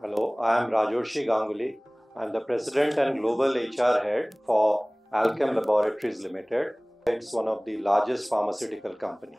Hello, I am Rajorshi Ganguli. I'm the President and Global HR Head for Alkem Laboratories Limited. It's one of the largest pharmaceutical company.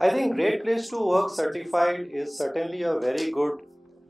I think Great Place to Work certified is certainly a very good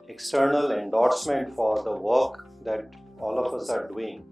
external endorsement for the work that all of us are doing.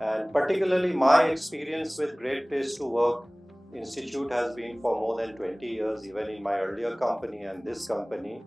And particularly my experience with Great Place to Work Institute has been for more than 20 years, even in my earlier company and this company.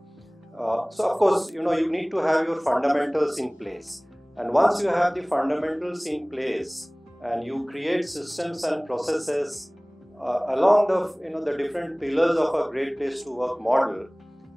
Uh, so of course, you know, you need to have your fundamentals in place. And once you have the fundamentals in place and you create systems and processes uh, along the, you know, the different pillars of a great place to work model,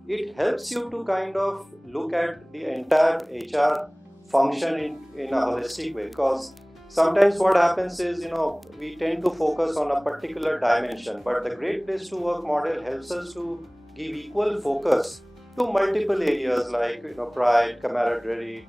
it helps you to kind of look at the entire HR function in, in a holistic way because sometimes what happens is you know we tend to focus on a particular dimension but the great place to work model helps us to give equal focus to multiple areas like you know pride camaraderie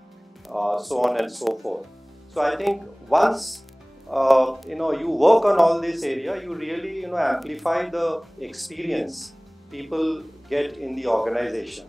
uh, so on and so forth so i think once uh, you know you work on all this area you really you know amplify the experience people get in the organization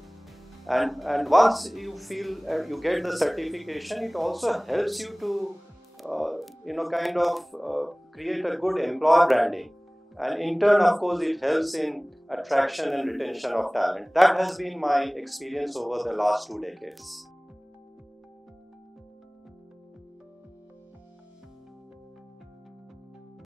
and and once you feel uh, you get the certification it also helps you to uh, you know, kind of uh, create a good employer branding. And in turn, of course, it helps in attraction and retention of talent. That has been my experience over the last two decades.